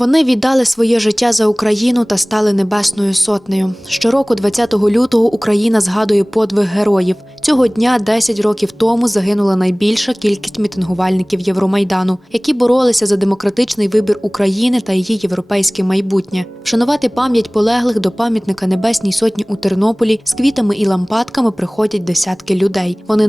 Вони віддали своє життя за Україну та стали небесною сотнею. Щороку, 20 лютого, Україна згадує подвиг героїв. Цього дня, 10 років тому, загинула найбільша кількість мітингувальників Євромайдану, які боролися за демократичний вибір України та її європейське майбутнє. Вшанувати пам'ять полеглих до пам'ятника Небесній сотні у Тернополі з квітами і лампадками приходять десятки людей. Вони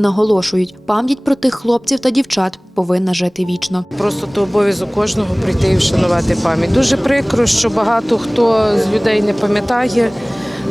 наголошують, пам'ять про тих хлопців та дівчат повинна жити вічно. Просто то обов'язок кожного прийти і вшанувати пам'ять. Дуже прикро, що багато хто з людей не пам'ятає.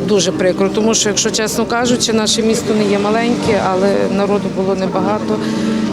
Дуже прикро, тому що, якщо чесно кажучи, наше місто не є маленьке, але народу було небагато.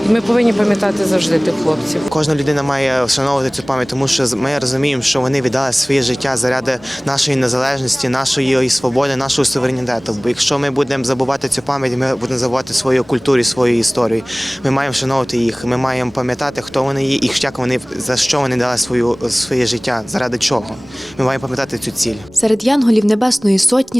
І ми повинні пам'ятати завжди тих хлопців. Кожна людина має вшановувати цю пам'ять, тому що ми розуміємо, що вони віддали своє життя заради нашої незалежності, нашої свободи, нашого суверенітету. Бо якщо ми будемо забувати цю пам'ять, ми будемо забувати свою культуру, свою історію. Ми маємо вшановувати їх. Ми маємо пам'ятати, хто вони є і як вони за що вони дали свою своє життя, заради чого. Ми маємо пам'ятати цю ціль. Серед янголів Небесної сотні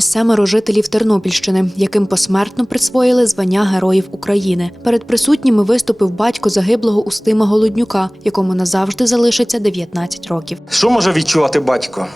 семеро жителів Тернопільщини, яким посмертно присвоїли звання Героїв України. Перед присутніми виступив батько загиблого Устима Голоднюка, якому назавжди залишиться 19 років. Що може відчувати батько,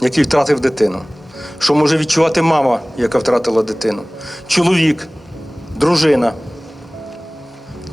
який втратив дитину? Що може відчувати мама, яка втратила дитину? Чоловік, дружина.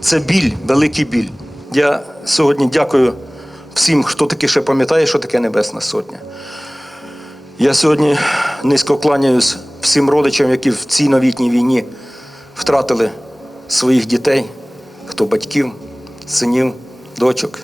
Це біль, великий біль. Я сьогодні дякую всім, хто таки ще пам'ятає, що таке Небесна Сотня. Я сьогодні низько кланяюсь всім родичам, які в цій новітній війні втратили своїх дітей, хто батьків, синів, дочок.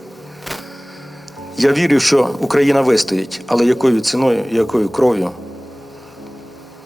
Я вірю, що Україна вистоїть, але якою ціною, якою кров'ю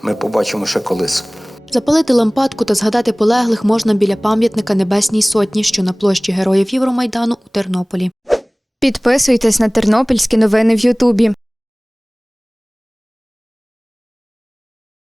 ми побачимо ще колись. Запалити лампадку та згадати полеглих можна біля пам'ятника Небесній сотні, що на площі Героїв Євромайдану у Тернополі. Підписуйтесь на тернопільські новини в Ютубі.